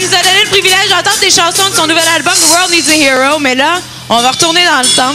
nous a donné le privilège d'entendre des chansons de son nouvel album The World Needs a Hero. Mais là, on va retourner dans le temps.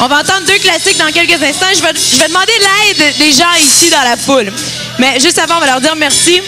On va entendre deux classiques dans quelques instants. Je vais, je vais demander l'aide des gens ici dans la foule. Mais juste avant, on va leur dire merci.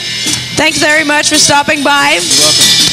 Thanks very much for stopping by.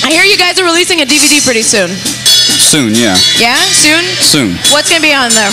I hear you guys are releasing a DVD pretty soon. Soon, yeah. Yeah? Soon? Soon. What's going to be on there?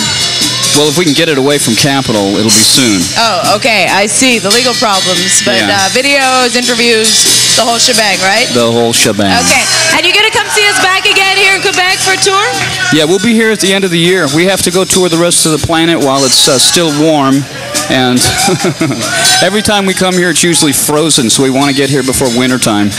Well, if we can get it away from Capitol, it'll be soon. Oh, okay. I see. The legal problems. But Yeah. uh, videos, interviews, the whole shebang, right? The whole shebang. Okay. And you're going to come see us back again here in Quebec for a tour? Yeah, we'll be here at the end of the year. We have to go tour the rest of the planet while it's uh, still warm. And every time we come here, it's usually frozen, so we want to get here before wintertime.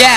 Yeah.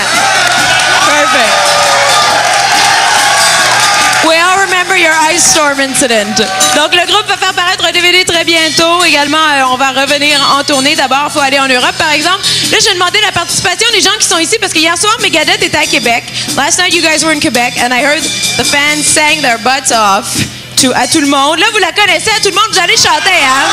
Your ice storm incident. Donc, le groupe va faire paraître un DVD très bientôt. Également, euh, on va revenir en tournée. D'abord, il faut aller en Europe, par exemple. Là, je vais demander la participation des gens qui sont ici parce que hier soir, Megadeth était à Québec. Last night, you guys were in Quebec and I heard the fans sang their butts off to, à tout le monde. Là, vous la connaissez, à tout le monde, vous allez chanter, hein?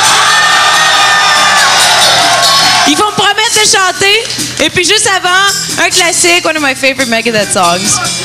Ils vont me promettre de chanter. Et puis juste avant, un classique, one of my favorite Megadeth songs.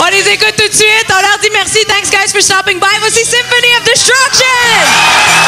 On les écoute tout de suite. On leur dit merci. Thanks guys for stopping by. Voici Symphony of Destruction.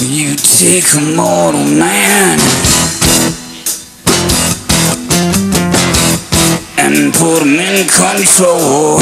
You take a mortal man and put him in control.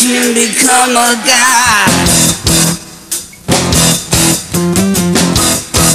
Him become a god.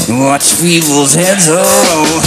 Watch people's heads roll.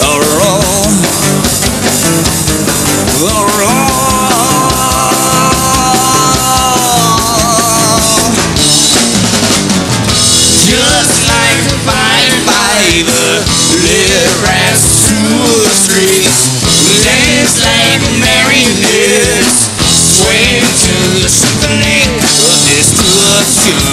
A roll. A roll.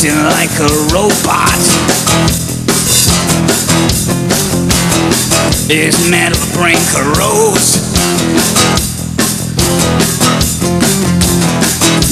Acting like a robot. His metal brain corrodes.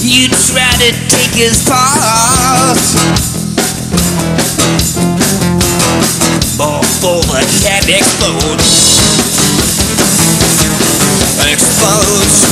You try to take his part Before the cat explodes Explodes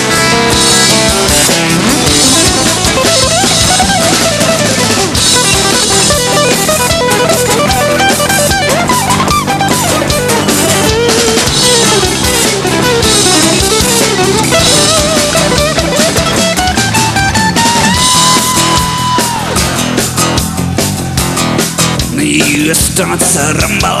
You start to rumble.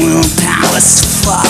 Willpower's fall.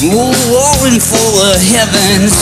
Warring for the heavens.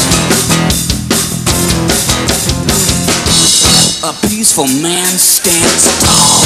A peaceful man stands Tall.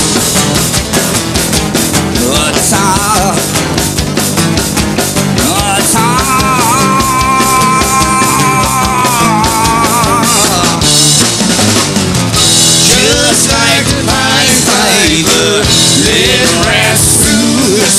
Tall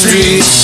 streets.